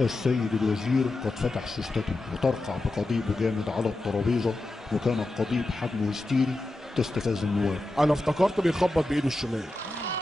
السيد الوزير قد فتح سوستته وترقع بقضيبه جامد على الترابيزة وكان القضيب حجمه هستيري تستفاز النواب أنا افتكرت بيخبط بإيده الشمال.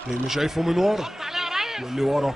لاني شايفه من ورا؟ واللي ورا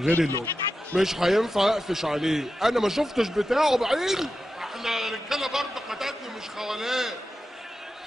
غير اللي قدام مش هينفع أقفش عليه. أنا ما شفتش بتاعه بعيني. إحنا رجاله برضه قتلني مش خوالات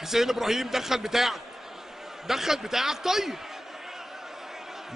حسين إبراهيم دخل بتاعك. دخل بتاعك طيب.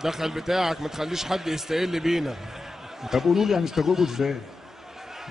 دخل بتاعك ما تخليش حد يستقل بينا. طب قولوا لي هنستجوبه إزاي؟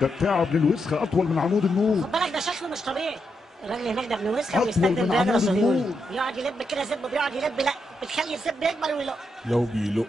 ده بتاع ابن الوسخة أطول من عمود النور. خد بالك ده شكله مش طبيعي. الراجل هناك ده ابن وسخه أطول ويستخدم من فياجرا عمود صهيوني النور. يقعد يلب كده زب بيقعد يلب لا بتخلي الزب يكبر ويلق. لو بيلق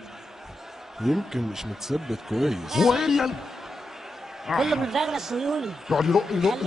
يمكن مش متثبت كويس. هو إيه اللي كله من فياجرا الصهيوني يقعد يلق يلق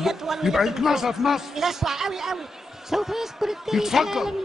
يبقى ويلب. يتنسى في نص يلسوع قوي قوي. سوف يذكر التاريخ. العالمي.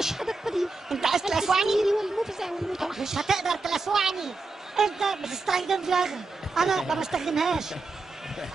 مشهد القديم انت عايز تلسوعني الهستيري والمفزع والمتوحش مش هتقدر تلسوعني انت بتستخدم فياجرا أنا ما بستخدمهاش.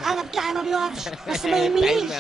أنا بتاعي ما بيقفش. بس ما يهمنيش.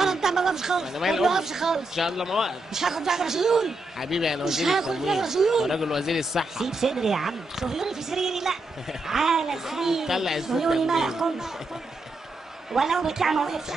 أنا بتاعي ما بيقفش خالص. ما بيقفش. خالص. إن شاء الله ما واقف مش هاخد فياجرا صهيوني حبيبي أنا مش وزير هاخد التموين فياجرا صهيوني وراجل وزير الصحة. سيب صدري يا عم. صهيوني في سريري لا. على سريري. طلع صهيوني ما؟ يحكمش. ولو بتاع ما وقفش.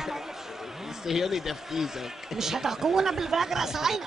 الصهيوني ده في كيسك مش هتحكمونا بالفجر يا صهاينة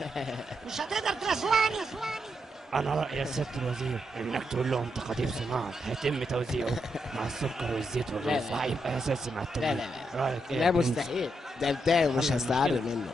مش هتقدر تلسوعني أنا رأيي يا سيادة الوزير إنك تقول لهم تقاديم صناعة. هيتم توزيعه مع السكر والزيت والرز. هيبقى أساسي مع لا التموين لا. لا مستحيل. ده بتاعي ومش هستعر. منه.